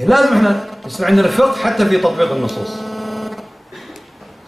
لازم إحنا يصير عندنا فقه حتى في تطبيق النصوص.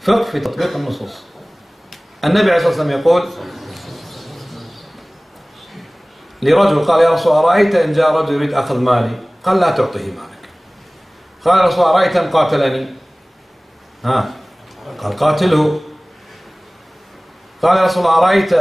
فقه في تطبيق النصوص. النبي عليه الصلاة والسلام يقول لرجل قال يا رسول أرأيت إن جاء رجل يريد أخذ مالي؟ قال لا تعطيه مالك. قال يا رسول أرأيت إن قاتلني؟ ها قال قاتله. قال يا رسول الله أرأيت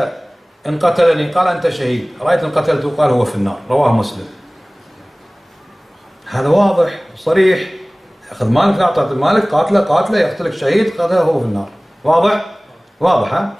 إن قتلني؟ قال أنت شهيد. رأيت إن قتلته؟ قال هو في النار. رواه مسلم. هذا واضح صريح ياخذ مالك لا تعطي مالك قاتله قاتله يقتلك شهيد قاتله هو في النار. واضح؟ واضح ها؟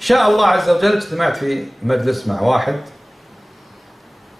شاء الله عز وجل اجتمعت في مجلس مع واحد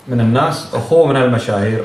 من الناس اخوه من المشاهير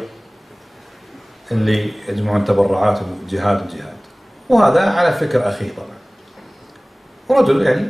اللي يجمعون تبرعات وجهاد وجهاد. وهذا على فكر اخيه طبعا. ورجل يعني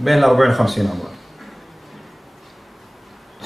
بين ال 40 و 50 عمره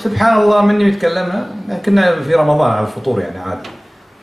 سبحان الله مني يتكلمنا كنا في رمضان على الفطور يعني عادي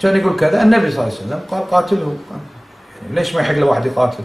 كان يقول كذا النبي صلى الله عليه وسلم قال قاتله يعني ليش ما يحق له واحد يقاتل؟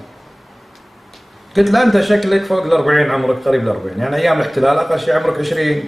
قلت له أنت شكلك فوق ال 40 عمرك قريب ال 40 يعني أيام الاحتلال أقل شيء عمرك 20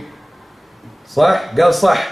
صح؟ قال صح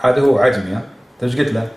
هذا هو عجمي ها انت إيش قلت له؟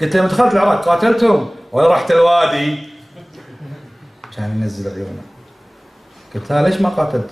قلت له لما دخلت العراق قاتلتهم ولا رحت الوادي؟ كان ينزل عيونه قلت له ليش ما قاتلت؟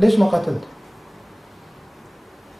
ليش ما قاتلت؟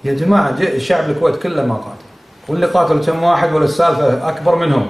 يا جماعة الشعب الكويت كله ما قاتل. واللي قاتلوا كم واحد ولا السالفة أكبر منهم.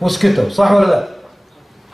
وسكتوا صح ولا لا؟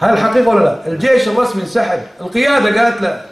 هاي الحقيقة ولا لا؟ الجيش الرسمي انسحب. القيادة قالت له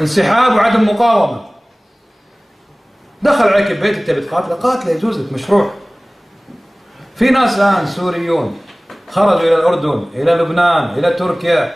انسحاب وعدم مقاومة. دخل عليك ببيتك تبي تقاتله؟ قاتله يجوز لك مشروع. في ناس الآن سوريون خرجوا إلى الأردن إلى لبنان إلى تركيا.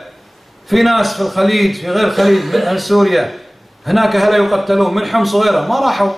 في ناس في الخليج في غير الخليج من سوريا. هناك هلا يقتلون من حمص وغيره. ما راحوا.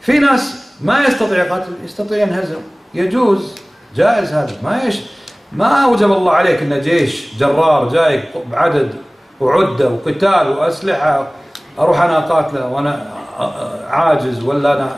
في ناس ما يستطيع يقاتل يستطيع ينهزم يجوز. جائز هذا. ما يش ما أوجب الله عليك إن جيش جرار جاي بعدد وعدة وقتال وأسلحة أروح أنا اقاتله وأنا عاجز ولا أنا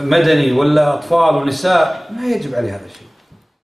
مدني ولا أطفال ونساء. ما يجب عليه هذا الشيء.